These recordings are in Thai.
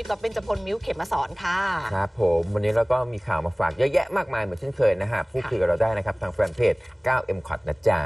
วันนี้อยู่กับพี่ก๊อฟเบญจพลมิ้วเขมมาสอนค่ะ ครับผมวันนี้เราก็มีข่าวมาฝากเยอะแยะมากมายเหมือนเช่นเคยนะฮะพูดคุยกับเราได้นะครับ ทางแฟนเพจ 9M c o t นะจ๊ะ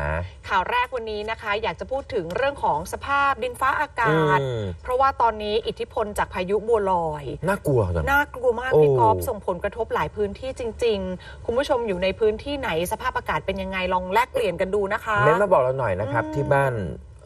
ข่าวแรกวันนี้นะคะ อยากจะพูดถึงเรื่องของสภาพดินฟ้าอากาศ อืม เพราะว่าตอนนี้อิทธิพลจากพายุบัวลอย น่ากลัวจัง น่ากลัวมากโอ้พี่ก๊อฟส่งผลกระทบหลายพื้นที่จริง ๆ คุณผู้ชมอยู่ในพื้นที่ไหนสภาพอากาศเป็นยังไงลองแลกเปลี่ยนกันดูนะคะ เม้นมาบอกเราหน่อยนะครับ อืม ที่บ้าน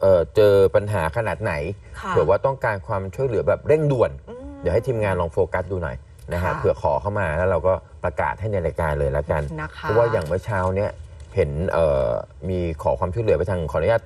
เอ่อเจอปัญหาขนาดไหนค่ะเผื่อว่าต้องการความช่วยเหลือแบบเร่งด่วน อืม เดี๋ยวให้ทีมงานลองโฟกัสดูหน่อยนะฮะค่ะเผื่อขอเข้ามาแล้วเราก็ประกาศให้ในรายการเลยแล้วกัน นะคะ เพราะว่าอย่างเมื่อเช้าเนี่ยเห็นเอ่อมีขอความช่วยเหลือไปทางขออนุญาต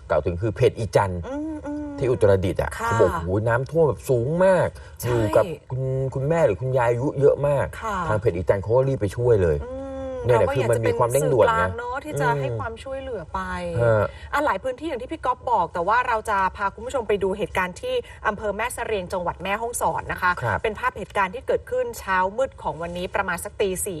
กล่าวถึงคือเพจอีจันทร์ อืมอืม ที่อุตรดิตถ์อะค่ะเขาบอกโอ้โหน้ำท่วมแบบสูงมาก ใช่อยู่กับคุณคุณแม่หรือคุณยายอายุเยอะมาก ค่ะ ทางเพจอีจันทร์เขาก็รีบไปช่วยเลย อืม เนี่ยแหละราก็คือมันยากจะมีความเร่งด่วนป็สื่อกลานะงเนอะที่จะอืมให้ความช่วยเหลือไปฮะ อะหลายพื้นที่อย่างที่พี่ก๊อฟบอก แต่ว่าเราจะพาคุณผู้ชมไปดูเหตุการณ์ที่อำเภอแม่เสรียงจังหวัดแม่ฮ่องสอนนะคะ ครับเป็นภาพเหตุการณ์ที่เกิดขึ้นเช้ามืดของวันนี้ประมาณสักตีสี่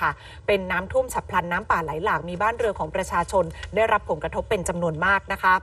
ค่ะ เป็นน้ำท่วมฉับพลันน้ำป่าไหลหลากมีบ้านเรือนของประชาชน ได้รับผลกระทบเป็นจำนวนมากนะคะ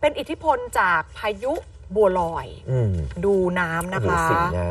เป็นอิทธิพลจากพายุบัวลอย อืมดูน้ำโอ้นะโหคะ สีน้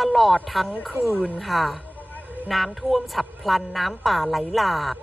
ตลอดทั้งคืนค่ะ น้ำท่วมฉับพลันน้ำป่าไหลหลาก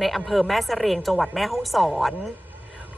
ในอำเภอแม่เสรียงจังหวัดแม่ฮ่องสอน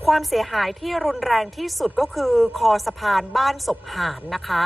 ความเสียหายที่รุนแรงที่สุดก็คือคอสะพานบ้านศพหานนะคะ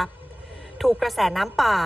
ถูกกระแสน้ำป่า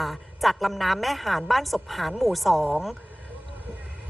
จากลำน้ำแม่หานบ้านศพหานหมู่สอง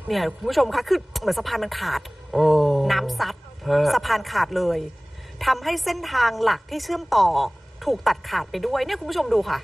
เนี่ยคุณผู้ชมคะคือเหมือนสะพานมันขาดำโอ้น้ำซัดฮะสะพานขาดเลยทำให้เส้นทางหลักที่เชื่อมต่อถูกตัดขาดไปด้วยเนี่ยคุณผู้ชมดูค่ะ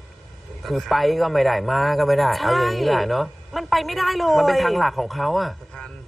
คือไปก็ไม่ได้มาก็ไม่ได้ใช่เอาอย่างนี้แหละเนาะ มันไปไม่ได้เลย มันเป็นทางหลักของเขาอะ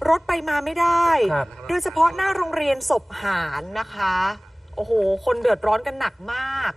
รถไปมาไม่ได้ ครับ โดยเฉพาะหน้าโรงเรียนศพหารนะคะ โอ้โห คนเดือดร้อนกันหนักมาก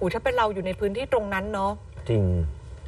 อุ้ยถ้าเป็นเราอยู่ในพื้นที่ตรงนั้นเนาะ จริง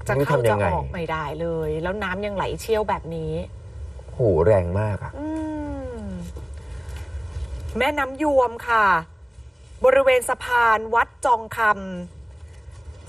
จะไม่รู้เข้าทำจะยังไงออกไม่ได้เลย แล้วน้ำยังไหลเชี่ยวแบบนี้ โหแรงมากอะอืม แม่น้ำยวมค่ะ บริเวณสะพานวัดจองคำ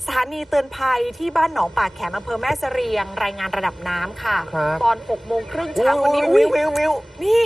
สถานีเตือนภัยที่บ้านหนองปากแขมอำเภอแม่เสรียง รายงานระดับน้ำค่ะ ครับ ตอน6โมงครึ่งเช้าวันนี้อุ้อุ้ยยวิววิวนี่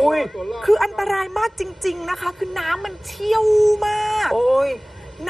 อุ้ยคืออันตรายมากจริง ๆนะคะ คือน้ำมันเชี่ยวมาก โอ้ย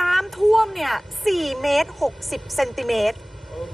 น้ำท่วมเนี่ย4เมตร60เซนติเมตร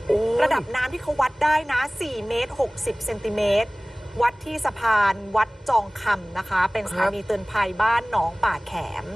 โอ้ยระดับน้ำที่เขาวัดได้นะ4เมตร60เซนติเมตร วัดที่สะพานวัดจองคำนะคะ เป็นสถานีเตือนภัยบ้านหนองป่าแขม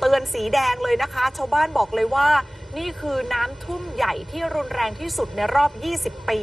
เตือนสีแดงเลยนะคะ ชาวบ้านบอกเลยว่า นี่คือน้ำท่วมใหญ่ที่รุนแรงที่สุดในรอบ 20 ปี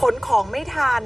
ขนของไม่ทัน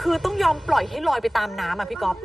คือต้องยอมปล่อยให้ลอยไปตามน้ำอะพี่ก๊อฟ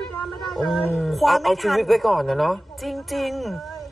อืมคว้าเอาไม่เอาทันชีวิตไว้ก่อนนะเนาะ จริง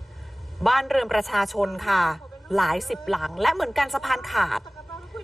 ๆ บ้านเรือนประชาชนค่ะ หลายสิบหลัง และเหมือนกันสะพานขาด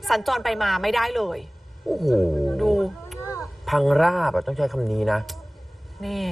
สัญจรไปมาไม่ได้เลย โอ้โหดู พังราบอะต้องใช้คำนี้นะ นี่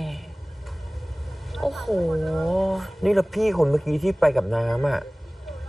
โอ้โห นี่แล้วพี่คนเมื่อกี้ที่ไปกับน้ำอะ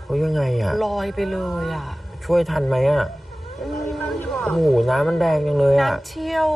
เขายังไงอะ ลอยไปเลยอะช่วยทันไหมอะอืมโอ้โหน้ำมันแดงจังเลยอะน้ำเชี่ยว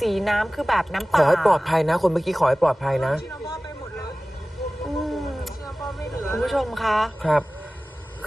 สีน้ำคือแบบน้ำขป่าอให้ปลอดภัยนะ คนเมื่อกี้ขอให้ปลอดภัยนะอืมคุณผู้ชมคะครับ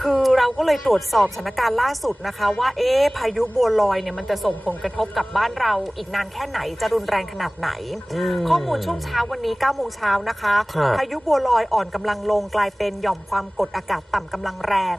คือเราก็เลยตรวจสอบสถานการณ์ล่าสุดนะคะ ว่าเอ๊ะพายุบัวลอยเนี่ยมันจะส่งผลกระทบกับบ้านเราอีกนานแค่ไหนจะรุนแรงขนาดไหนอืมข้อมูลช่วงเช้าวันนี้9โมงเช้านะคะครับพายุบัวลอยอ่อนกำลังลงกลายเป็นหย่อมความกดอากาศต่ำกำลังแรง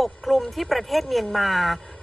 ปกคลุมที่ประเทศเมียนมา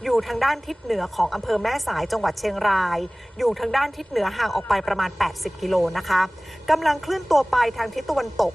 อยู่ทางด้านทิศเหนือของอำเภอแม่สายจังหวัดเชียงราย อยู่ทางด้านทิศเหนือห่างออกไปประมาณ 80 กิโลนะคะกำลังเคลื่อนตัวไปทางทิศตะวันตก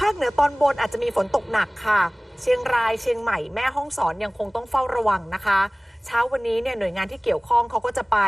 ภาคเหนือตอนบนอาจจะมีฝนตกหนักค่ะ เชียงรายเชียงใหม่แม่ฮ่องสอนยังคงต้องเฝ้าระวังนะคะ เช้าวันนี้เนี่ยหน่วยงานที่เกี่ยวข้องเขาก็จะไป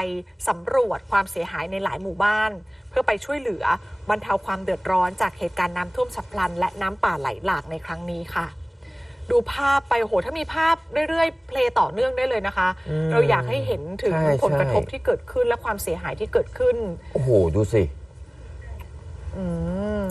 สำรวจความเสียหายในหลายหมู่บ้าน เพื่อไปช่วยเหลือบรรเทาความเดือดร้อนจากเหตุการณ์น้ำท่วมฉับพลัน และน้ำป่าไหลหลากในครั้งนี้ค่ะ ดูภาพไปโหถ้ามีภาพเรื่อยๆเพลย์ต่อเนื่องได้เลยนะคะ อืมเราอยากให้เห็นถึงใช่ผลกระทบใช่ ที่เกิดขึ้นและความเสียหายที่เกิดขึ้น โอ้โห ดูสิ อืม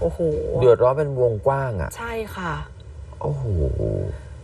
โอ้โหเดือดร้อนเป็นวงกว้างอะ ใช่ค่ะ โอ้โห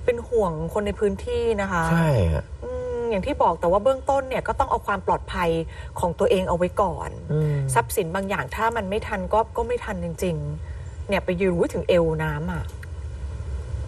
เป็นห่วงคนในพื้นที่นะคะ ใช่ฮะอืมอย่างที่บอกแต่ว่าเบื้องต้นเนี่ยก็ต้องเอาความปลอดภัยของตัวเองเอาไว้ก่อนอืมทรัพย์สินบางอย่างถ้ามันไม่ทันก็ก็ไม่ทันจริง ๆ เนี่ยไปยืนรู้ถึงเอวน้ำอะ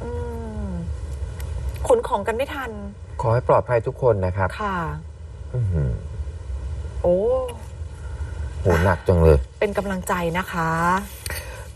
อืมขนของกันไม่ทัน ขอให้ปลอดภัยทุกคนนะครับ ค่ะอื้อหือโอ้โหหนักจังเลย เป็นกำลังใจนะคะ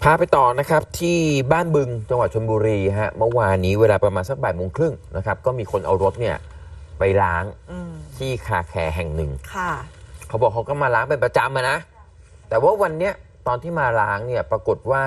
พาไปต่อนะครับที่บ้านบึงจังหวัดชลบุรีฮะเมื่อวานนี้เวลาประมาณสักบ่ายโมงครึ่งนะครับก็มีคนเอารถเนี่ยไปล้างอืมที่คาแคร์แห่งหนึ่ง ค่ะ เขาบอกเขาก็มาล้างเป็นประจำอะนะ แต่ว่าวันเนี้ยตอนที่มาล้างเนี่ยปรากฏว่า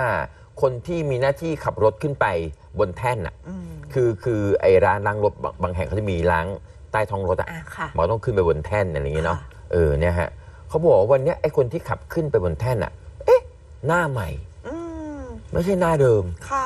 คนที่มีหน้าที่ขับรถขึ้นไปบนแท่นอะอืมคือคือไอ้ร้านล้างรถบางบางแห่งเขาจะมีล้างใต้ท้องรถอะอะค่ะ หมอต้องขึ้นไปบนแท่นอะไรอย่างเงี้ยเนาะ ค่ะ เออเนี่ยฮะเขาบอกว่าวันเนี้ยไอ้คนที่ขับขึ้นไปบนแท่นอะ เอ๊ะ หน้าใหม่อืม ไม่ใช่หน้าเดิม ค่ะ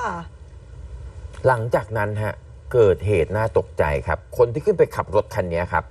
หลังจากนั้นฮะ เกิดเหตุน่าตกใจครับ คนที่ขึ้นไปขับรถคันเนี้ยครับ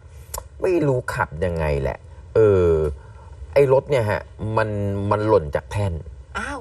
ไม่รู้ขับยังไงแหละ เออ ไอ้รถเนี่ยฮะ มันมันหล่นจากแท่น อ้าว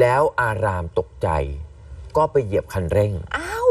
แล้วอารามตกใจ ก็ไปเหยียบคันเร่ง อ้าว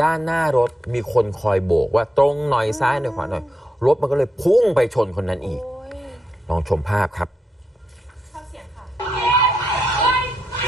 ด้านหน้ารถมีคนคอยโบกว่าตรงหน่อยซ้ายหน่อยขวาหน่อย รถมันก็เลยพุ่งไปชนคนนั้นอีกโอ้ยลองชมภาพครับ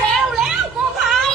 เร็วเร็วกูภัย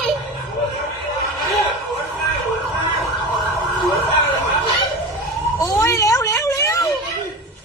โอ้ยเร็วเร็วเร็ว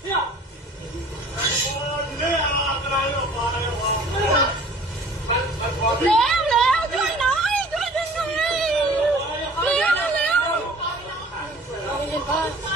เร็วเร็วช่วยหน่อยช่วยด้วยหน่อยเร็วเร็ว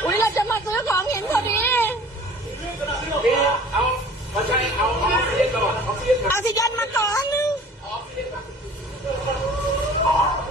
อุ้ยเราจะมาซื้อของเห็นพอดีเอาออกซิเจนมาก่อนนึง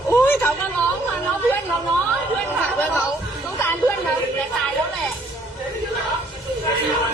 อุ้ยเขาก็ร้องมาเนาะเพื่อนเราเนาะเพื่อนเขาเพื่อนเขาสงสารเพื่อนเขาแต่ตายแล้วแหละ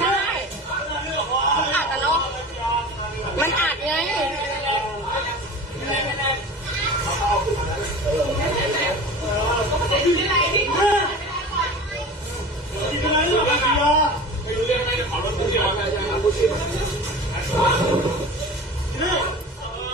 ใช่มันอัดอะเนาะมันอัดไง เ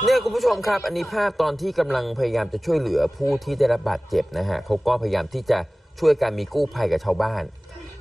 นี่ย คุณผู้ชมครับ อันนี้ภาพตอนที่กำลังพยายามจะช่วยเหลือผู้ที่ได้รับบาดเจ็บนะฮะเขาก็พยายามที่จะช่วยกันมีกู้ภัยกับชาวบ้าน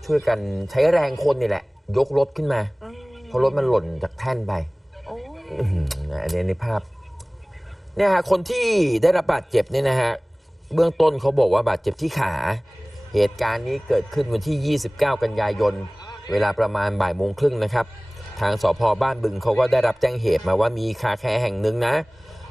ช่วยกันใช้แรงคนนี่แหละ ยกรถขึ้นมาอืมเพราะรถมันหล่นจากแท่นไปโอ้ยอื้อหืออันนี้ในภาพเนี่ยฮะคนที่ได้รับบาดเจ็บเนี่ยนะฮะเบื้องต้นเขาบอกว่าบาดเจ็บที่ขา เหตุการณ์นี้เกิดขึ้นวันที่ 29 กันยายน เวลาประมาณบ่ายโมงครึ่งนะครับ ทางสพบ้านบึงเขาก็ได้รับแจ้งเหตุมาว่ามีคาแคร์แห่งหนึ่งนะ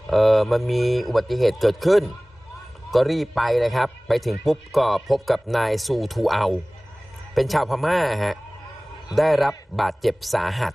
เออมันมีอุบัติเหตุเกิดขึ้น ก็รีบไปเลยครับ ไปถึงปุ๊บก็พบกับนายซูทูเอา เป็นชาวพม่าฮะได้รับบาดเจ็บสาหัส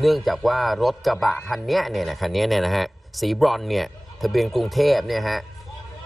เนื่องจากว่ารถกระบะคันนี้เนี่ยนะคันนี้เนี่ยนะฮะสีบรอนเนี่ยทะเบียนกรุงเทพเนี่ยฮะ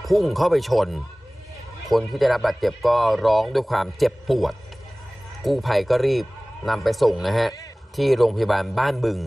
พุ่งเข้าไปชน คนที่ได้รับบาดเจ็บก็ร้องด้วยความเจ็บปวด กู้ภัยก็รีบนำไปส่งนะฮะ ที่โรงพยาบาลบ้านบึง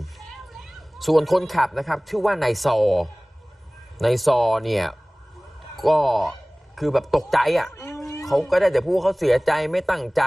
ส่วนคนขับนะครับ ชื่อว่านายซอนายซอเนี่ยก็คือแบบตกใจอะอืมเขาก็ได้แต่พูดว่าเขาเสียใจไม่ตั้งใจ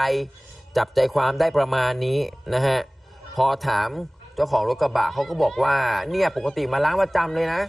จับใจความได้ประมาณนี้นะฮะพอถามเจ้าของรถกระบะเขาก็บอกว่าเนี่ยปกติมาล้างประจำเลยนะ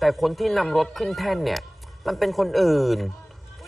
แต่คนที่นำรถขึ้นแท่นเนี่ยมันเป็นคนอื่น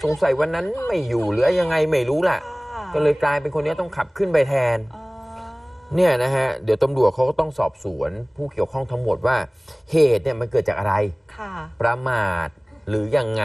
สงสัยวันนั้นไม่อยู่หรือยังไงไม่รู้แหละค่ะก็เลยกลายเป็นคนนี้ต้องขับขึ้นไปแทนอ่า เนี่ยนะฮะเดี๋ยวตำรวจเขาก็ต้องสอบสวนผู้เกี่ยวข้องทั้งหมดว่าเหตุเนี่ยมันเกิดจากอะไร ค่ะ ประมาทหรือยังไง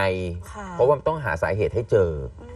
ค่ะ เพราะว่ามันต้องหาสาเหตุให้เจออืม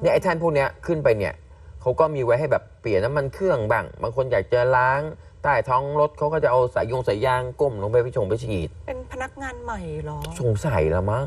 เนี่ยไอ้แท่นพวกเนี้ยขึ้นไปเนี่ยเขาก็มีไว้ให้แบบเปลี่ยนน้ำมันเครื่องบ้างบางคนอยากจะล้างใต้ท้องรถเขาก็จะเอาสายยงสายยางก้มลงไปไปชงไปฉีด เป็นพนักงานใหม่เหรอสงสัยละมั้ง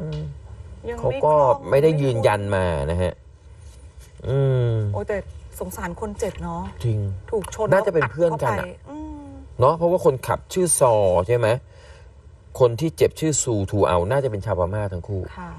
ยังเขาไม่ก็คล่องไม่ได้ยืนยันมานะฮะ อืม โอ้ยแต่ สงสารคนเจ็บเนาะจริง ถูกชนน่าจะเป็นแล้วเพื่อนกันข้าอะไปอืมเนาะเพราะว่าคนขับชื่อซอใช่ไหมคนที่เจ็บชื่อซูทูเอา น่าจะเป็นชาวพม่าทั้งคู่ ค่ะ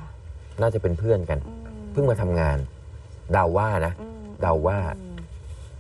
น่าจะเป็นเพื่อนกัน อืมเพิ่งมาทำงานเดาว่านะ อืมเดาว่า อืม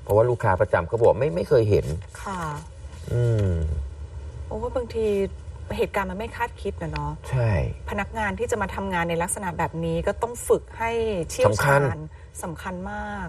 เพราะว่าลูกค้าประจำเขาบอกไม่ไม่เคยเห็น ค่ะ อืม โอ้ยบางทีเหตุการณ์มันไม่คาดคิดนะเนาะใช่ พนักงานที่จะมาทำงานในลักษณะแบบนี้ก็ต้องฝึกให้เชี่ยวสำคัชาญ ญสำคัญมาก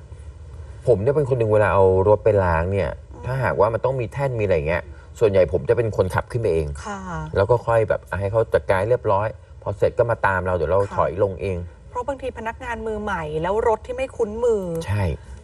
ผมเนี่ยเป็นคนหนึ่งเวลาเอารถไปล้างเนี่ย ถ้าหากว่ามันต้องมีแท่นมีอะไรเงี้ย ส่วนใหญ่ผมจะเป็นคนขับขึ้นไปเอง ค่ะ แล้วก็ค่อยแบบอะให้เขาจัดการเรียบร้อย พอเสร็จก็มาตามเราเดี๋ยวเราค่ะถอยลงเอง เพราะบางทีพนักงานมือใหม่ แล้วรถที่ไม่คุ้นมือ ใช่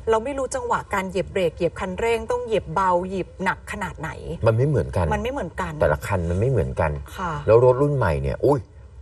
เราไม่รู้จังหวะการเหยียบเบรกเหยียบคันเร่งต้องเหยียบเบาเหยียบหนักขนาดไหน มันไม่เหมือนกัน มันไม่เหมือนกันแต่ละคันมันไม่เหมือนกัน ค่ะ แล้วรถรุ่นใหม่เนี่ย อุ้ย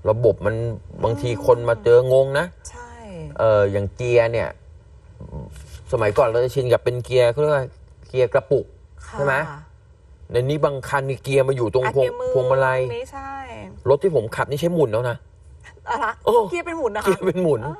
ระบบมันบางทีคนมาเจองงนะ ใช่ เอออย่างเกียร์เนี่ย สมัยก่อนเราจะชินกับเป็นเกียร์เขาเรียกว่าเกียร์กระปุกค่ะใช่ไหมในนี้บางคันนี่เกียร์มาอยู่ตรงอะพวงเกียร์มือพวงมาลัยนี่ใช่รถที่ผมขับนี่ใช้หมุนแล้วนะ อะไรโอ้ เกียร์เป็นหมุนนะเกีคะยร์เป็นหมุน อ่า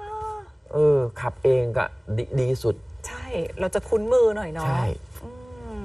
เออ ขับเองก็ดีดีสุด ใช่เราจะคุ้นมือหน่อยเนาะใช่อื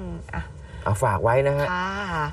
มอะ เอาฝากไว้นะฮะ ค่ะ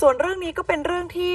ส่วนเรื่องนี้ก็เป็นเรื่องที่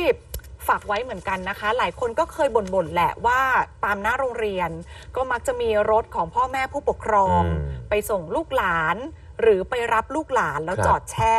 ฝากไว้เหมือนกันนะคะ หลายคนก็เคยบ่นๆแหละว่าตามหน้าโรงเรียน ก็มักจะมีรถของพ่อแม่ผู้ปกครอง อืมไปส่งลูกหลาน หรือไปรับลูกหลานแล้วครับ จอดแช่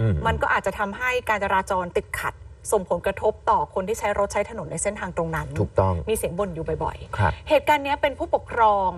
อืมมันก็อาจจะทำให้การจราจรติดขัด ส่งผลกระทบต่อคนที่ใช้รถใช้ถนนในเส้นทางตรงนั้น ถูกต้องมีเสียงบ่นอยู่บ่อย ครับ ๆ เหตุการณ์เนี้ยเป็นผู้ปกครอง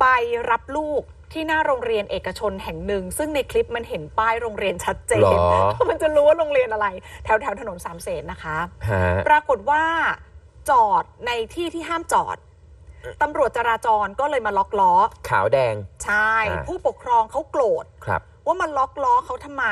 ไปรับลูก ที่หน้าโรงเรียนเอกชนแห่งหนึ่ง ซึ่งในคลิปมันเห็นป้ายโรงเรียนชัดเจหรนอมันจะรู้ว่าโรงเรียนอะไร แถวแถวถนนสามเสนนะคะ ฮะปรากฏว่าจอดในที่ที่ห้ามจอดตำรวจจราจรก็เลยมาล็อกล้อ ขาวแดง ใช่ อ่า ผู้ปกครองเขาโกรธ ครับ ว่ามันล็อกล้อเขาทำไม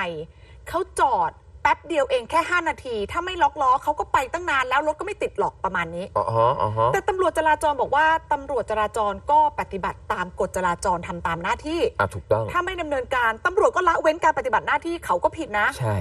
เขาจอด แป๊บเดียวเองแค่ 5 นาที ถ้าไม่ล็อกล้อเขาก็ไปตั้งนานแล้วรถก็ไม่ติดหรอกประมาณนี้ อ๋อฮะอ๋อฮะแต่ตำรวจจราจรบอกว่าตำรวจจราจรก็ปฏิบัติตามกฎจราจรทำตามหน้าที่ อะถูกต้อง ถ้าไม่ดำเนินการตำรวจก็ละเว้นการปฏิบัติหน้าที่เขาก็ผิดนะ ใช่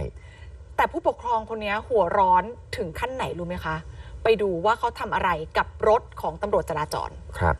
แต่ผู้ปกครองคนนี้หัวร้อนถึงขั้นไหนรู้ไหมคะ ไปดูว่าเขาทำอะไรกับรถของตำรวจจราจร ครับ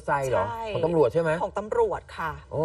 อเตอร์ไซค์เหรอ ใช่ ของตำรวจใช่ไหมของตำรวจค่ะ โอ้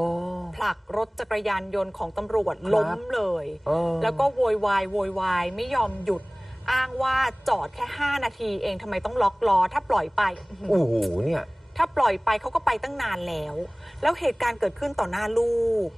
ผลักรถจักรยานยนต์ของตำรวจครับ ล้มเลย เออแล้วก็โวยวายโวยวายไม่ยอมหยุด อ้างว่าจอดแค่ 5 นาทีเองทำไมต้องล็อกล้อถ้าปล่อยไปอื้อหือโอ้โหเนี่ย ถ้าปล่อยไปเขาก็ไปตั้งนานแล้ว แล้วเหตุการณ์เกิดขึ้นต่อหน้าลูก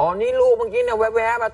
อ๋อนี่ลูกเมื่อกี้เนี่ยแวบๆอะ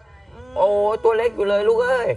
โอ้ตัวเล็กอยู่เลยลูกเอ้ย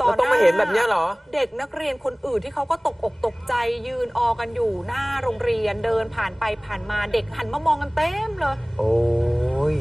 ต่อเราต้องมาเห็นแบบเนี้ยเหรอ เด็กนักเรียนคนอื่นที่เขาก็ตกอกตกใจยืนออกันอยู่หน้าโรงเรียนเดินผ่านไปผ่านมาเด็กหันมามองกันเต็มเลย โอ้ย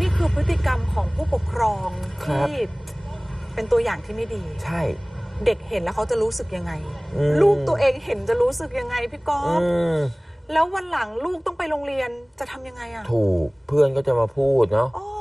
นี่คือพฤติกรรมของผู้ปกครองครับ ที่เป็นตัวอย่างที่ไม่ดี ใช่ เด็กเห็นแล้วเขาจะรู้สึกยังไง อืม ลูกตัวเองเห็นจะรู้สึกยังไงพี่ก๊ออืฟมแล้ววันหลังลูกต้องไปโรงเรียนจะทำยังไงอะถูกเพื่อนก็จะมาพูดเนาะ อ๋อโอ้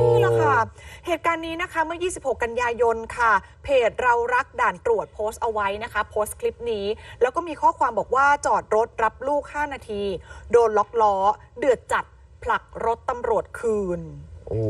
นี่แหละค่ะ เหตุการณ์นี้นะคะเมื่อ 26 กันยายนค่ะ เพจเรารักด่านตรวจโพสต์เอาไว้นะคะ โพสต์คลิปนี้ แล้วก็มีข้อความบอกว่าจอดรถรับลูก 5 นาที โดนล็อกล้อ เดือดจัดผลักรถตำรวจคืน โอ้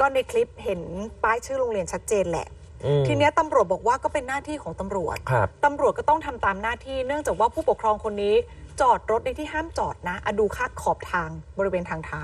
ก็ในคลิปเห็นป้ายชื่อโรงเรียนชัดเจนแหละ อืม ทีเนี้ยตำรวจบอกว่าก็เป็นหน้าที่ของตำรวจ ครับ ตำรวจก็ต้องทำตามหน้าที่เนื่องจากว่าผู้ปกครองคนนี้ จอดรถในที่ห้ามจอดนะอะดูคาดขอบทางบริเวณทางเท้า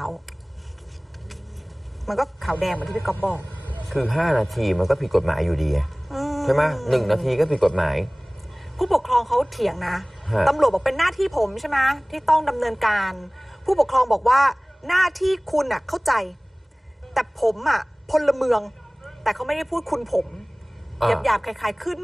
มันก็ขาวแดงเหมือนที่พี่ก๊อฟบอกคือ 5 นาทีมันก็ผิดกฎหมายอยู่ดีอะอืใช่ไหมหนึ่งนาทีก็ผิดกฎหมาย ผู้ปกครองเขาเถียงนะฮะ ตำรวจบอกเป็นหน้าที่ผมใช่ไหมที่ต้องดำเนินการ ผู้ปกครองบอกว่าหน้าที่คุณอะเข้าใจ แต่ผมอะพลเมือง แต่เขาไม่ได้พูดคุณผมอ่าหยาบๆคล้ายๆขึ้น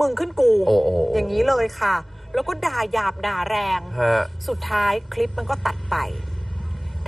มึงขึ้นกูโอ้โอ้ อย่างนี้เลยค่ะ แล้วก็ด่าหยาบด่าแรง ฮะ สุดท้ายคลิปมันก็ตัดไป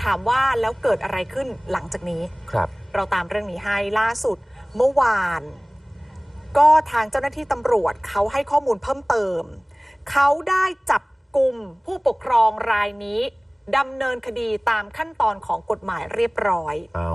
ถามว่าแล้วเกิดอะไรขึ้นหลังจากนี้ ครับ เราตามเรื่องนี้ให้ล่าสุดเมื่อวาน ก็ทางเจ้าหน้าที่ตำรวจเขาให้ข้อมูลเพิ่มเติม เขาได้จับกลุ่มผู้ปกครองรายนี้ ดำเนินคดีตามขั้นตอนของกฎหมายเรียบร้อย เอา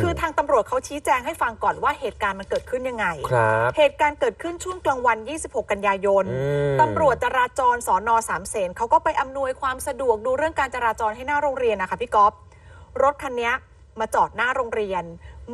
คือทางตำรวจเขาชี้แจงให้ฟังก่อนว่าเหตุการณ์มันเกิดขึ้นยังไง ครับ เหตุการณ์เกิดขึ้นช่วงกลางวัน 26 กันยายน อืม ตำรวจจราจรสอนอสามเสนเขาก็ไปอำนวยความสะดวกดูเรื่องการจราจรให้หน้าโรงเรียนนะคะพี่ก๊อฟ รถคันนี้มาจอดหน้าโรงเรียน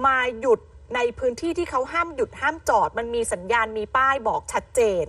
มาหยุดในพื้นที่ที่เขาห้ามหยุดห้ามจอด มันมีสัญญาณมีป้ายบอกชัดเจน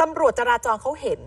ตำรวจจราจรเขาเห็น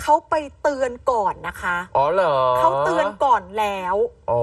เขาไปเตือนก่อนนะคะ อ๋อเหรอเขาเตือนก่อนแล้วโอ้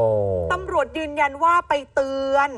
ตำรวจยืนยันว่าไปเตือน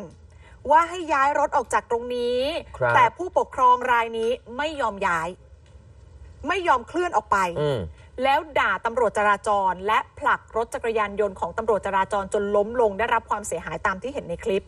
ว่าให้ย้ายรถออกจากตรงนี้ ครับแต่ผู้ปกครองรายนี้ไม่ยอมย้าย ไม่ยอมเคลื่อนออกไป อืมแล้วด่าตำรวจจราจร และผลักรถจักรยานยนต์ของตำรวจจราจรจนล้มลงได้รับความเสียหายตามที่เห็นในคลิป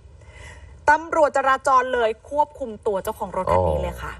ตำรวจจราจรเลยควบคุมตัวเจ้าของรถคันนี้อ๋อเลยค่ะ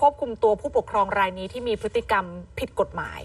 ควบคุมตัวผู้ปกครองรายนี้ที่มีพฤติกรรมผิดกฎหมาย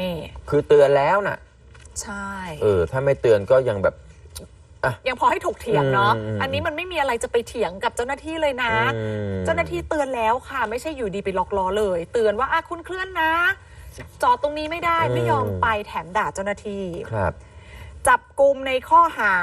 นี่คือเตือนแล้วน่ะ ใช่ เออ ถ้าไม่เตือนก็ยังแบบยังพอให้ถกเถียงเนาะ อืมอันนี้มันไม่มีอะไรจะไปเถียงกับเจ้าหน้าที่เลยนะ อืม เจ้าหน้าที่เตือนแล้วค่ะ ไม่ใช่อยู่ดีไปล็อกล้อเลย เตือนว่าอะคุณเคลื่อนนะ จอดตรงนี้ไม่ได้ไม่ยอมไปแถมด่าเจ้าหน้าที่ ครับ จับกลุ่มในข้อหา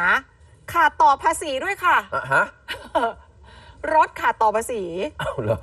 ขาดต่อภาษีด้วยค่ะ อะฮะรถขาดต่อภาษี เอาเหรอ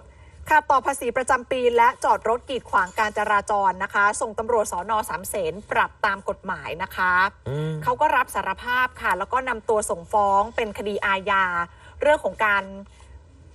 ขาดต่อภาษีประจำปีและจอดรถกีดขวางการจราจรนะคะ ส่งตำรวจสอนอสามเสนปรับตามกฎหมายนะคะอืมเขาก็รับสารภาพค่ะ แล้วก็นำตัวส่งฟ้องเป็นคดีอาญา เรื่องของการ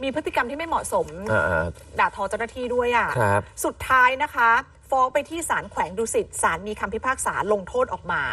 มีพฤติกรรมที่ไม่เหมาะสมอ่าอ่าด่าทอเจ้าหน้าที่ด้วยอะครับสุดท้ายนะคะ ฟ้องไปที่ศาลแขวงดุสิตศาลมีคำพิพากษาลงโทษออกมา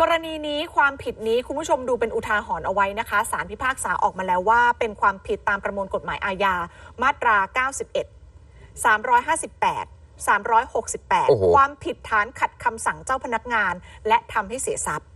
กรณีนี้ความผิดนี้คุณผู้ชมดูเป็นอุทาหรณ์เอาไว้นะคะศาลพิพากษาออกมาแล้วว่า เป็นความผิดตามประมวลกฎหมายอาญามาตรา 91 358โอ้โห368 ความผิดฐานขัดคำสั่งเจ้าพนักงาน และทำให้เสียทรัพย์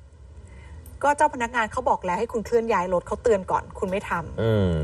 ก็เจ้าพนักงานเขาบอกแล้วให้คุณเคลื่อนย้ายรถเขาเตือนก่อน คุณไม่ทำอืม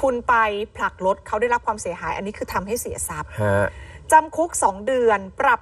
คุณไปผลักรถเขาได้รับความเสียหาย อันนี้คือทำให้เสียทรัพย์ฮะ จำคุก 2 เดือน ปรับ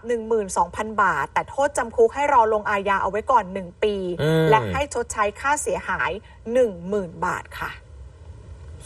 12,000 บาท แต่โทษจำคุกให้รอลงอาญาเอาไว้ก่อน 1 ปี อืม และให้ชดใช้ค่าเสียหาย 10,000 บาทค่ะ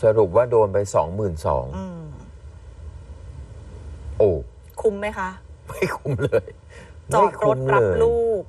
สรุปว่าโดนไปสองหมื่นสองอืม โอ้คุ้มไหมคะ ไม่คุ้มเลยจอดไม่รคุ้ถมรับเลยลูก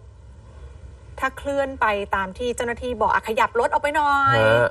ถ้าเคลื่อนไปตามที่เจ้าหน้าที่บอกอะขยับรถออกไปหน่อย ฮะ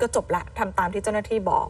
ก็จบละทำตามที่เจ้าหน้าที่บอก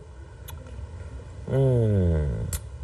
อืม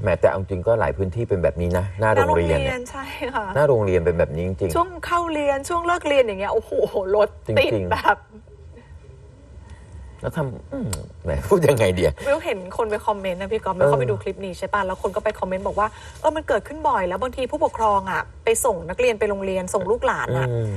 แหมแต่เอาจริงก็หลายพื้นที่เป็นแบบนี้นะ หน้าโรงเรียนเนี่ยใช่ค่ะหน้าโรงเรียนเป็นแบบนี้จริงช่วงเข้าเรียนช่วงเลิกเรียนอย่างเงี้ยโอ้โหรถจริงๆติดแบบๆแล้วทำอืมแหมพูดยังไงเดียวิวเห็นคนไปคอมเมนต์นะพี่กอฟเออเข้าไปดูคลิปนี้ใช่ป่ะแล้วคนก็ไปคอมเมนต์บอกว่าเออมันเกิดขึ้นบ่อยแล้วบางทีผู้ปกครองอะ ไปส่งนักเรียนไปโรงเรียนส่งลูกหลานอะอืม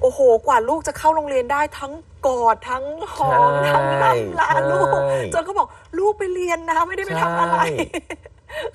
โอ้โห กว่าลูกจะเข้าโรงเรียนได้ทั้งกอดทั้งหอมใช่ทั้งล่ำลาลูกใช่จนเขาบอกลูกไปเรียนนะไม่ได้ไปทำอะไรใช่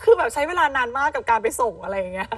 คือแบบใช้เวลานานมากกับการไปส่งอะไรอย่างเงี้ย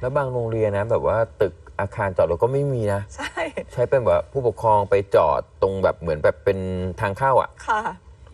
แล้วบางโรงเรียนนะ แบบว่าตึกอาคารจอดรถก็ไม่มีนะ ใช่ ใช้เป็นแบบผู้ปกครองไปจอดตรงแบบเหมือนแบบเป็นทางเข้าอะ ค่ะ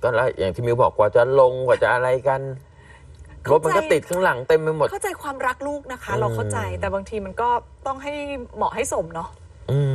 ก็แล้วอย่างที่มิวบอกกว่าจะลงกว่าจะอะไรกันรถมันก็ติดข้างหลังเต็มไปหมด เข้าใจความรักลูกนะคะอืมเราเข้าใจแต่บางทีมันก็ต้องให้เหมาะให้สมเนาะอืม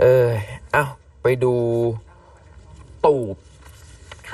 เออ เอ้าไปดูตูบ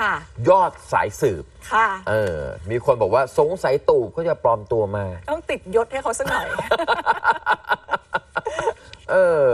ค่ะ ยอดสายสืบค่ะ เออมีคนบอกว่าสงสัยตูบเขาจะปลอมตัวมา ต้องติดยศให้เขาสักหน่อย เออ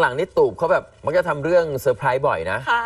หลังๆนี่ตูบเขาแบบมักจะทำเรื่องเซอร์ไพรส์บ่อยนะ ค่ะ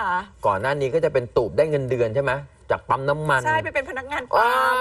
ก่อนหน้านี้ก็จะเป็นตูบได้เงินเดือนใช่ไหมจากปั๊มน้ำมัน ใช่ไปเป็นพนักงานว้าปั๊ม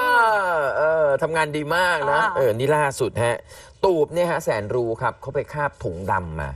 เออทำงานดีมากนะค่ะเออ นี่ล่าสุดฮะ ตูบเนี่ยฮะแสนรู้ครับเขาไปคาบถุงดำมา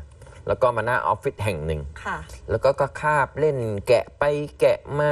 แล้วก็มาหน้าออฟฟิศแห่งหนึ่ง ค่ะ แล้วก็ก็คาบเล่นแกะไปแกะมา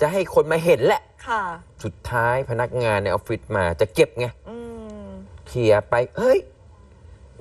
จะให้คนมาเห็นแหละ ค่ะ สุดท้ายพนักงานในออฟฟิศมาจะเก็บไงอืม เคลียร์ไป เฮ้ย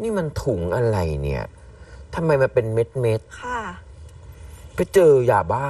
นี่มันถุงอะไรเนี่ยทำไมมันเป็นเม็ดเม็ดค่ะ ๆไปเจอยาบ้า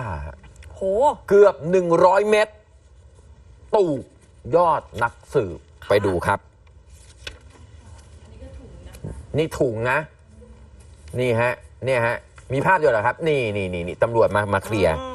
โห เกือบ 100 เม็ดตูบยอดนักสืบไปดูครับ นี่ถุงนะ นี่ฮะ เนี่ยฮะ มีภาพอยู่เหรอครับ นี่นี่นี่นี่ตำรวจมามาเคลียร์ อืม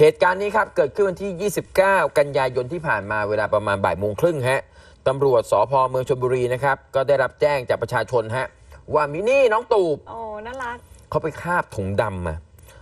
เหตุการณ์นี้ครับเกิดขึ้นวันที่ 29 กันยายนที่ผ่านมาเวลาประมาณบ่ายโมงครึ่งฮะตำรวจสพเมืองชลบุรีนะครับก็ได้รับแจ้งจากประชาชนฮะว่ามินี่น้องตูบโอ้น่ารักเขาไปคาบถุงดำมา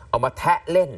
เอามาแทะเล่น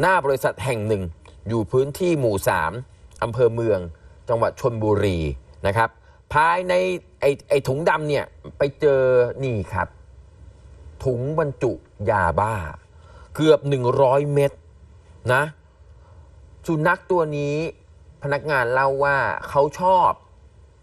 หน้าบริษัทแห่งหนึ่ง อยู่พื้นที่หมู่ 3อำเภอเมือง จังหวัดชนบุรีนะครับ ภายในไอ้ไอ้ถุงดำเนี่ยไปเจอนี่ครับ ถุงบรรจุยาบ้า เกือบ 100 เม็ดนะ สุนัขตัวนี้พนักงานเล่าว่าเขาชอบ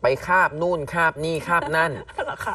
ไปคาบนู่นคาบนี่คาบนั่น เหรอคะ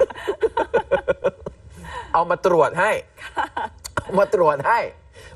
เอามาตรวจให้เอามาตรวจให้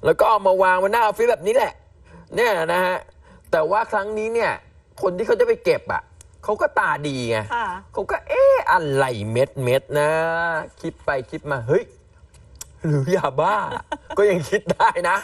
แล้วก็เอามาวางไว้หน้าออฟฟิศแบบนี้แหละ เนี่ยนะฮะ แต่ว่าครั้งนี้เนี่ย คนที่เขาจะไปเก็บอะ เขาก็ตาดีไง ค่ะ เขาก็เอ๊ะอะไรเม็ดเม็ดๆนะ คิดไปคิดมา เฮ้ย หรือยาบ้า ก็ยังคิดได้นะ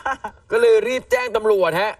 ก็เลยรีบแจ้งตำรวจฮะ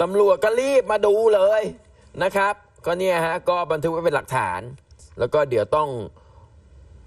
ตำรวจก็รีบมาดูเลยนะครับ ก็เนี่ยฮะก็บันทึกไว้เป็นหลักฐาน แล้วก็เดี๋ยวต้อง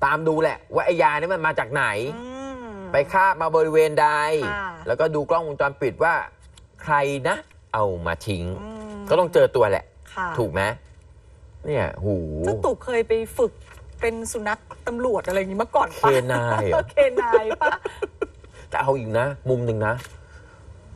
ตามดูแหละ ว่าไอ้ยานี่มันมาจากไหน อืม ไปคาบมาบริเวณใด ค่ะ แล้วก็ดูกล้องวงจรปิดว่า ใครนะ เอามาทิ้ง อืมก็ต้องเจอตัวแหละ ค่ะถูกไหมเนี่ยหู เจ้าตู่เคยไปฝึกเป็นสุนัขตำรวจอะไรอย่างนี้มาก่อนเคปะนายเหรอ เคนายปะ แต่เอาอีกนะ มุมหนึ่งนะ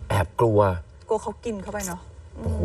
แอบกลัว กลัวเขากินเข้าไปเนาะโอ้โห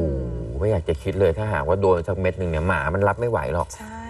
ไม่อยากจะคิดเลยถ้าหากว่าโดนสักเม็ดหนึ่งเนี่ยหมามันรับไม่ไหวหรอก ใช่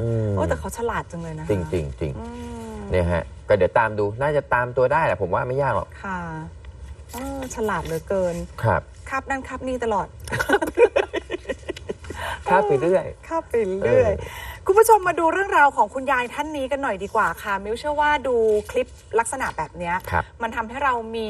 อืมโอ้แต่เขาฉลาดจังเลยนะจริงจริงจริงอืมเนี่ยฮะ ก็เดี๋ยวตามดูน่าจะตามตัวได้แหละผมว่าไม่ยากหรอกค่ะเออฉลาดเหลือเกินครับคาบนั่นคาบนี่ตลอด ข้ามไปเรื่อยคาบไปเรื่อย เออ คุณผู้ชมมาดูเรื่องราวของคุณยายท่านนี้กันหน่อยดีกว่าค่ะ มิวเชื่อว่าดูคลิปลักษณะแบบเนี้ยครับมันทำให้เรามี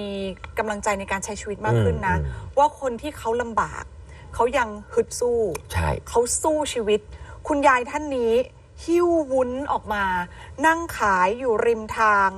กำลังใจในการใช้ชีวิตมากขึ้นนะ อืม ว่าคนที่เขาลำบาก เขายังฮึดสู้ ใช่ เขาสู้ชีวิต คุณยายท่านนี้ หิ้ววุ้นออกมา นั่งขายอยู่ริมทาง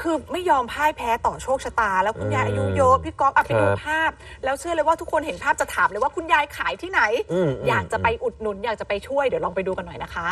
คือไม่ยอมพ่ายแพ้ต่อโชคชะตา แล้วคุณยายอายุเยอะพี่ก๊อฟอะไปดูครับภาพ แล้วเชื่อเลยว่าทุกคนเห็นภาพจะถามเลยว่าคุณยายขายที่ไหนอืมอยากจะไปอุดหนุน อยากจะไปช่วยเดี๋ยวลองไปดูกันหน่อยนะคะ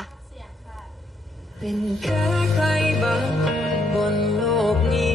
เป็นแค่ใครบางคนบนโลกนี้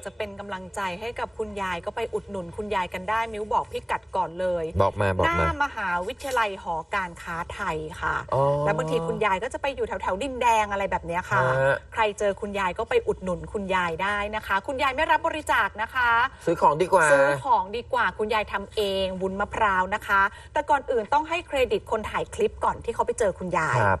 จะเป็นกำลังใจให้กับคุณยายก็ไปอุดหนุนคุณยายกันได้ มิวบอกพี่กัดก่อนเลย บอกมาบอกหน้ามา มหาวิทยาลัยหอการค้าไทยค่ะ อ๋อแล้วบางทีคุณยายก็จะไปอยู่แถวแถวๆดินแดงอะไรแบบเนี้ยค่ะ ฮะ ใครเจอคุณยายก็ไปอุดหนุนคุณยายได้นะคะ คุณยายไม่รับบริจาคนะคะ ซื้อของดีกว่า ซื้อของดีกว่าคุณยายทำเองวุ้นมะพร้าวนะคะ แต่ก่อนอื่นต้องให้เครดิตคนถ่ายคลิปก่อนที่เขาไปเจอคุณยาย ครับ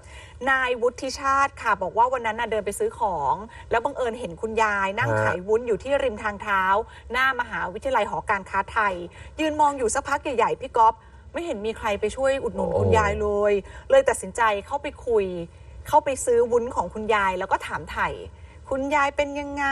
นายวุฒิชาติค่ะ บอกว่าวันนั้นน่ะเดินไปซื้อของ แล้วบังเอิญเห็นคุณยายนั่งฮะขายวุ้นอยู่ที่ริมทางเท้า หน้ามหาวิทยาลัยหอการค้าไทย ยืนมองอยู่สักพักใหญ่ๆพี่ก๊อฟไม่เห็นมีใครไปช่วยอุดหนุนคุณยายเลย เลยตัดสินใจเข้าไปคุย เข้าไปซื้อวุ้นของคุณยายแล้วก็ถามไถ่คุณยายเป็นยังไง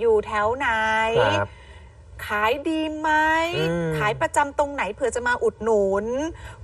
อยู่แถวไหนครับขายดีไหมอืมขายประจำตรงไหนเผื่อจะมาอุดหนุน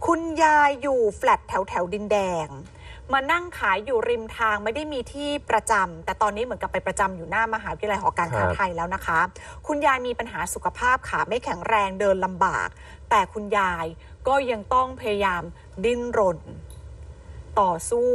คุณยายอยู่แฟลตแถวแถวๆดินแดง มานั่งขายอยู่ริมทางไม่ได้มีที่ประจำแต่ตอนนี้เหมือนกับไปประจำอยู่หน้ามหาวิทยาลัยหอการค้าครับไทยแล้วนะคะ คุณยายมีปัญหาสุขภาพขาไม่แข็งแรงเดินลำบาก แต่คุณยายก็ยังต้องพยายามดิ้นรน ต่อสู้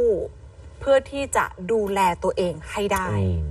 เพื่อที่จะดูแลตัวเองให้ได้อืม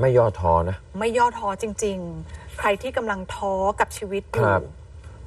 ไม่ย่อท้อนะ ไม่ย่อท้อจริง ๆ ใครที่กำลังท้อกับชีวิตอคยู่รับ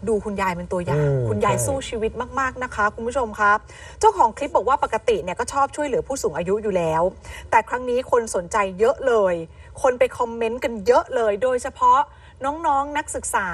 ดูคุณยายเป็นตัวอย่างอืมคุณยายใช่สู้ชีวิตมากๆนะคะ คุณผู้ชมครับ เจ้าของคลิปบอกว่าปกติเนี่ยก็ชอบช่วยเหลือผู้สูงอายุอยู่แล้ว แต่ครั้งนี้คนสนใจเยอะเลย คนไปคอมเมนต์กันเยอะเลย โดยเฉพาะ น้องๆนักศึกษา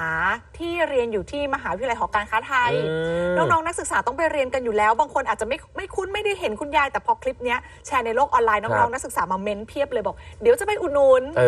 ที่เรียนอยู่ที่มหาวิทยาลัยหอการค้าไทย อืม น้องๆนักศึกษาต้องไปเรียนกันอยู่แล้ว บางคนอาจจะไม่ไม่คุ้นไม่ได้เห็นคุณยาย แต่พอคลิปเนี้ยแชร์ในโลกออนไลน์ครัน้องบๆนักศึกษามาเม้นเพียบเลยบอก เดี๋ยวจะไปอุดหนุน เอ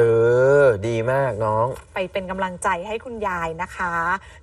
อ ดีมากน้อง ไปเป็นกำลังใจให้คุณยายนะคะ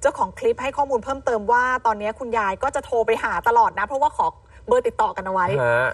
เจ้าของคลิปให้ข้อมูลเพิ่มเติมว่า ตอนนี้คุณยายก็จะโทรไปหาตลอดนะ เพราะว่าขอเบอร์ติดต่อกันเอาไว้ ฮะ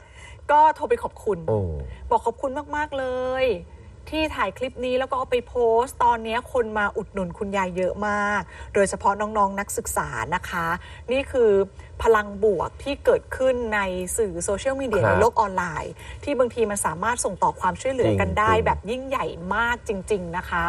ก็โทรไปขอบคุณ โอ้ บอกขอบคุณมาก ๆ เลย ที่ถ่ายคลิปนี้แล้วก็เอาไปโพสต์ ตอนนี้คนมาอุดหนุนคุณยายเยอะมาก โดยเฉพาะน้องๆนนักศึกษานะคะ นี่คือพลังบวกที่เกิดขึ้นในสื่อโซเชียลมีเดียครับในโลกออนไลน์ ที่บางทีมันสามารถส่งต่อความช่วยเหลือกันได้ จริงๆ แบบยิ่งใหญ่มากจริง ๆนะคะ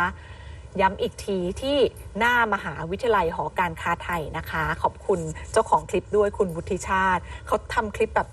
ย้ำอีกทีที่หน้ามหาวิทยาลัยหอการค้าไทยนะคะ ขอบคุณเจ้าของคลิปด้วยคุณวุฒิชาติ เขาทำคลิปแบบ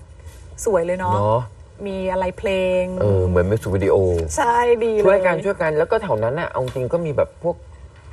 สวยเลยเนาะ เนาะ มีอะไรเพลง เออเหมือนมิวสิกวิดีโอ ใช่ดีเลย ช่วยกันช่วยกันแล้วก็แถวนั้นน่ะเอาจริงก็มีแบบพวก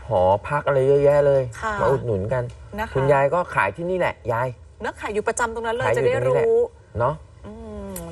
หอพักอะไรเยอะแยะเลยค่ะมาอุดหนุนกันนะคะคุณยายก็ขายที่นี่แหละยาย เนื้อขายอยู่ประจำตรงนั้นเลยขายอยู่จะได้ตรงนี้แหละ รู้ เนาะอืม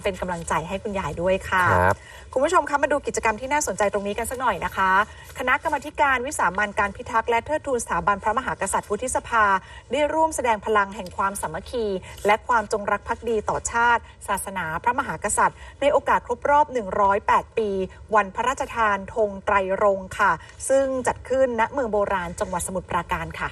เป็นกำลังใจให้คุณยายด้วยค่ะครับคุณผู้ชมคะมาดูกิจกรรมที่น่าสนใจตรงนี้กันสักหน่อยนะคะ คณะกรรมาธิการวิสามันการพิทักษ์และเทิดทูนสถาบันพระมหากษัตริย์วุฒิสภา ได้ร่วมแสดงพลังแห่งความสามัคคี และความจงรักภักดีต่อชาติ ศาสนาพระมหากษัตริย์ ในโอกาสครบรอบ 108 ปี วันพระราชทานธงไตรรงค์ค่ะ ซึ่งจัดขึ้นณเมืองโบราณจังหวัดสมุทรปราการค่ะ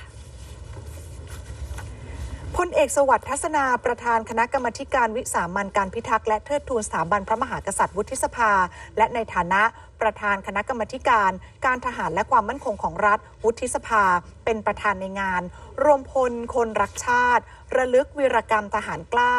พลเอกสวัสดิ์ทัศนาประธานคณะกรรมธิการวิสามันการพิทักษ์และเทิดทูนสถาบันพระมหากษัตริย์วุฒิสภา และในฐานะประธานคณะกรรมธิการการทหารและความมั่นคงของรัฐ วุฒิสภา เป็นประธานในงาน รวมพลคนรักชาติ ระลึกวีรกรรมทหารกล้า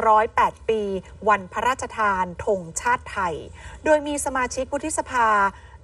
108 ปี วันพระราชทานธงชาติไทย โดยมีสมาชิกวุฒิสภา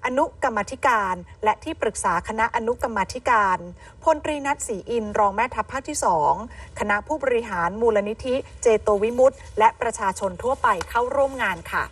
อนุกรรมธิการ และที่ปรึกษาคณะอนุกรรมธิการพลตรีนัทศรีอินรองแม่ทัพภาคที่สองคณะผู้บริหารมูลนิธิเจโตวิมุตต์และประชาชนทั่วไปเข้าร่วมงานค่ะ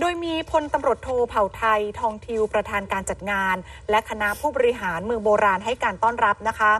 โดยมีพลตำรวจโทเผ่าไทย ทองทิวประธานการจัดงาน และคณะผู้บริหารเมืองโบราณให้การต้อนรับนะคะ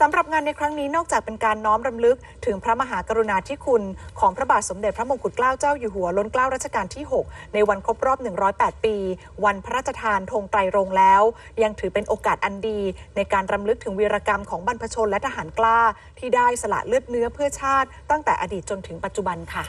สำหรับงานในครั้งนี้นอกจากเป็นการน้อมรำลึก ถึงพระมหากรุณาธิคุณ ของพระบาทสมเด็จพระมงกุฎเกล้าเจ้าอยู่หัวล้นเกล้ารัชกาลที่ 6 ในวันครบรอบ 108 ปี วันพระราชทานธงไตรรงแล้ว ยังถือเป็นโอกาสอันดี ในการรำลึกถึงวีรกรรมของบรรพชนและทหารกล้า ที่ได้สละเลือดเนื้อเพื่อชาติ ตั้งแต่อดีตจนถึงปัจจุบันค่ะ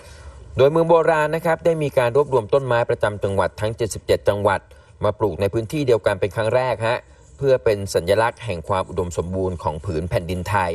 โดยเมืองโบราณนะครับได้มีการรวบรวมต้นไม้ประจำจังหวัดทั้ง 77 จังหวัด มาปลูกในพื้นที่เดียวกันเป็นครั้งแรกฮะ เพื่อเป็นสัญลักษณ์แห่งความอุดมสมบูรณ์ของผืนแผ่นดินไทย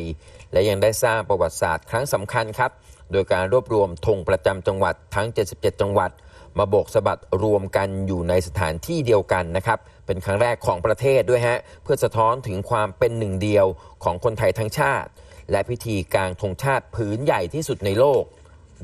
และยังได้สร้างประวัติศาสตร์ครั้งสำคัญครับ โดยการรวบรวมธงประจำจังหวัดทั้ง 77 จังหวัด มาโบกสะบัดรวมกันอยู่ในสถานที่เดียวกันนะครับ เป็นครั้งแรกของประเทศด้วยฮะ เพื่อสะท้อนถึงความเป็นหนึ่งเดียวของคนไทยทั้งชาติ และพิธีกลางธงชาติผืนใหญ่ที่สุดในโลก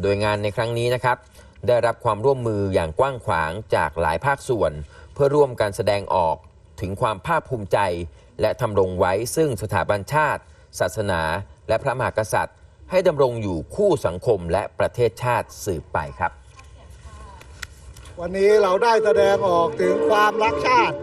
โดยงานในครั้งนี้นะครับได้รับความร่วมมืออย่างกว้างขวางจากหลายภาคส่วน เพื่อร่วมกันแสดงออก ถึงความภาคภูมิใจ และทำรงไว้ซึ่งสถาบันชาติ ศาสนา และพระมหากษัตริย์ ให้ดำรงอยู่คู่สังคมและประเทศชาติสืบไปครับ วันนี้เราได้แสดงออกถึงความรักชาติ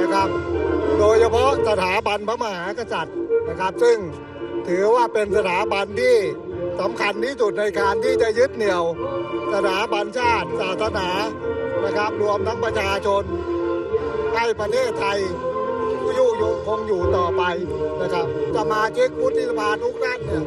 นะครับ โดยเฉพาะสถาบันพระมหากษัตริย์นะครับ ซึ่งถือว่าเป็นสถาบันที่สำคัญที่สุดในการที่จะยึดเหนี่ยวสถาบันชาติ ศาสนานะครับ รวมทั้งประชาชน ให้ประเทศไทยอยู่ยงคงอยู่ต่อไปนะครับสมาชิกวุฒิสภาทุกท่านเนี่ย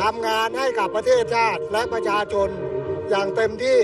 ทำงานให้กับประเทศชาติและประชาชนอย่างเต็มที่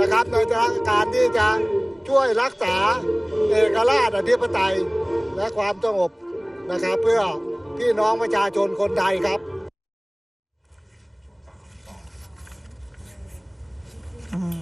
นะครับในการที่จะช่วยรักษาเอกราชอธิปไตยและความสงบนะครับ เพื่อพี่น้องประชาชนคนไทยครับ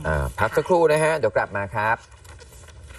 อ่าพักสักครู่นะฮะ เดี๋ยวกลับมาครับ